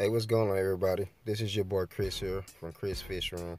Hey, what's going on, everybody? This is your boy Chris here from Chris Fish Room.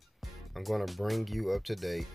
I'm going to bring you up to date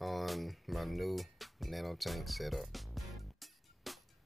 on my new nano tank setup.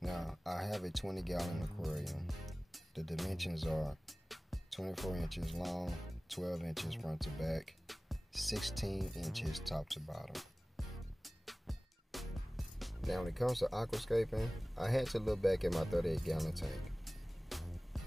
Now, I have a 20 gallon aquarium. The dimensions are 24 inches long, 12 inches front to back, 16 inches top to bottom. Now, when it comes to aquascaping, I had to look back at my 38 gallon tank.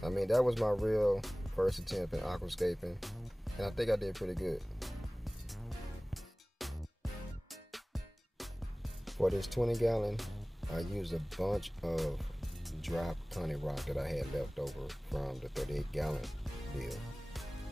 I mean, that was my real first attempt at aquascaping, and I think I did pretty good. For this 20 gallon, I used a bunch of dry Connie rock that I had left over from the 38 gallon deal.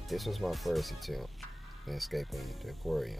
This was my first attempt in escaping the aquarium.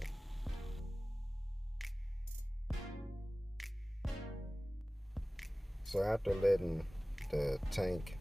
So after letting the tank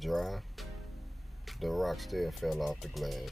dry, the rock still fell off the glass.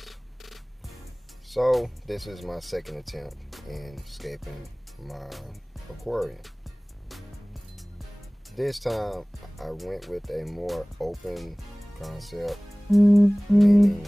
So this is my second attempt in escaping my aquarium. This time I went with a more open concept, meaning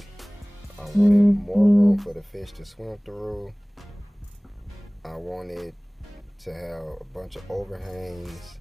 I wanted more room mm-hmm. for the fish to swim through. I wanted to have a bunch of overhangs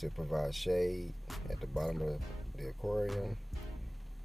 to provide shade at the bottom of the aquarium.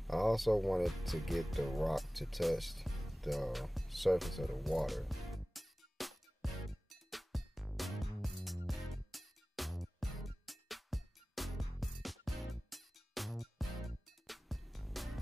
I also wanted to get the rock to touch the surface of the water.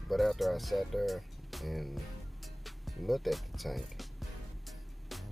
But after I sat there and looked at the tank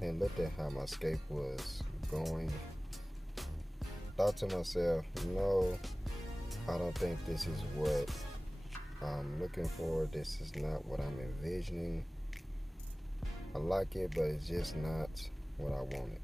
and looked at how my scape was going, thought to myself, no, I don't think this is what I'm looking for. This is not what I'm envisioning. I like it, but it's just not what I wanted.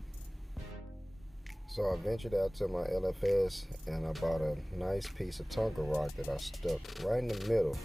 So I ventured out to my LFS and I bought a nice piece of Tonga rock that I stuck right in the middle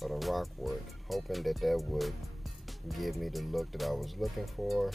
of the rock work, hoping that that would give me the look that I was looking for.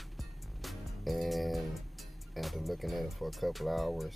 And after looking at it for a couple hours,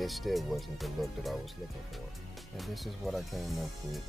it still wasn't the look that I was looking for. And this is what I came up with.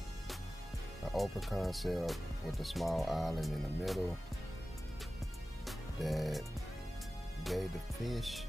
An open concept with a small island in the middle that gave the fish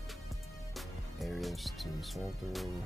areas to swim through,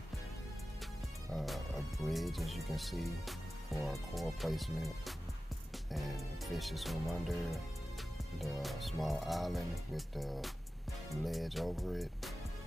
uh, a bridge as you can see for a core placement, and fish to swim under the small island with the ledge over it,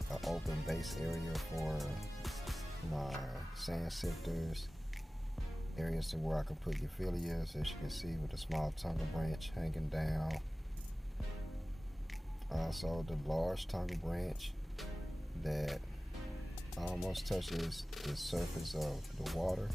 an open base area for my sand sifters, areas to where I can put euphyllias, as you can see with the small tonga branch hanging down. Also the large tonga branch that almost touches the surface of the water.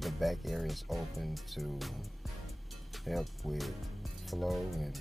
The back area is open to help with flow and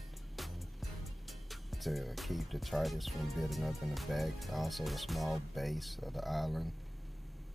to keep the detritus from building up in the back. Also the small base of the island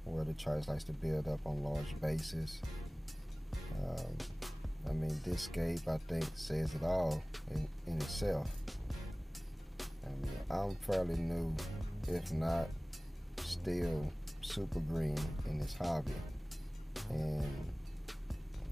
where the detritus likes to build up on large bases. Um, I mean, this scape I think says it all in, in itself. I mean, I'm fairly new, if not still super green in this hobby. And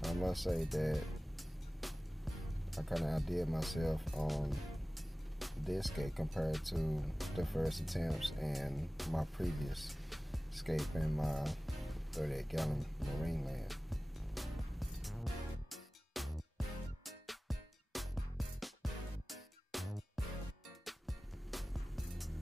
I must say that I kind of outdid myself on this scape compared to the first attempts and my previous scape in my 38 gallon Marineland.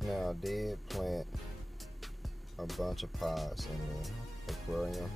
Now I did plant a bunch of pods in the aquarium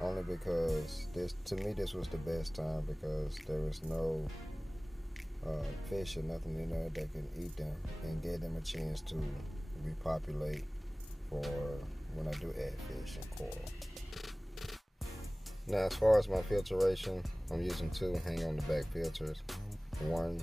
only because this to me this was the best time because there was no fish or nothing in there that can eat them and give them a chance to repopulate for when I do add fish and coral. Now as far as my filtration, I'm using two hang on the back filters. One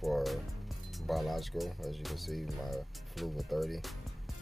for biological, as you can see my Fluval 30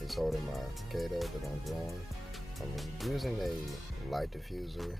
is holding my chaeto that I'm growing. I'm using a light diffuser,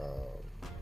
uh,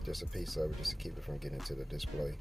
just a piece of it just to keep it from getting to the display.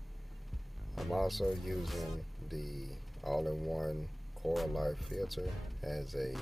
I'm also using the all-in-one Coralife filter as a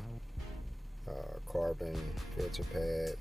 uh, carbon filter pad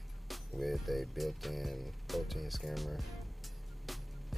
with a built-in protein skimmer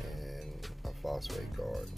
and a phosphate guard.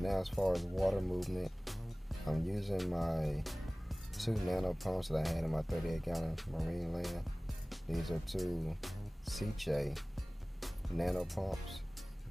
Now as far as water movement, I'm using my two nano pumps that I had in my 38 gallon Marineland. These are two Sicce nano pumps,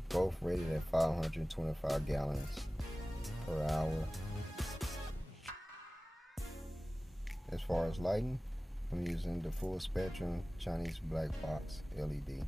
both rated at 525 gallons per hour. As far as lighting, I'm using the full spectrum Chinese black box LED.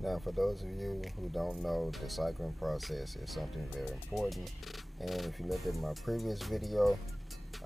Now, for those of you who don't know, the cycling process is something very important. And if you looked at my previous video,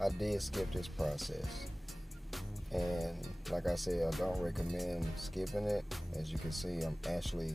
I did skip this process. And like I said, I don't recommend skipping it. As you can see, I'm actually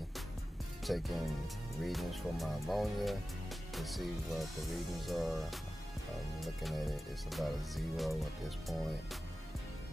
taking readings for my ammonia to see what the readings are. I'm looking at it, it's about a zero at this point.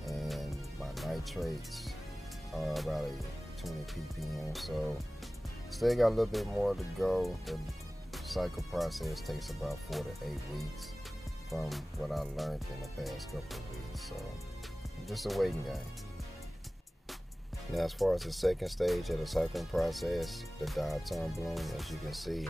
And my nitrates are about a 20 ppm. So still got a little bit more to go. The cycle process takes about four to eight weeks from what I learned in the past couple of weeks. So just a waiting game. Now, as far as the second stage of the cycling process, the diatom bloom, as you can see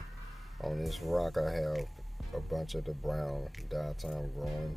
on this rock, I have a bunch of the brown diatom growing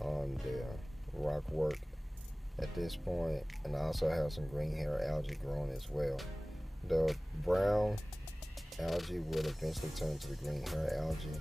on the rock work at this point, and I also have some green hair algae growing as well. The brown algae will eventually turn to the green hair algae,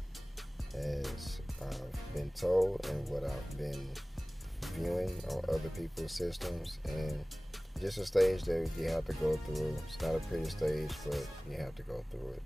as I've been told and what I've been viewing on other people's systems, and just a stage that you have to go through. It's not a pretty stage, but you have to go through it.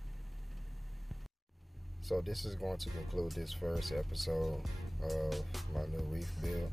So this is going to conclude this first episode of my new reef build.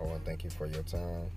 I want to thank you for your time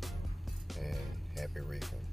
and happy reefing.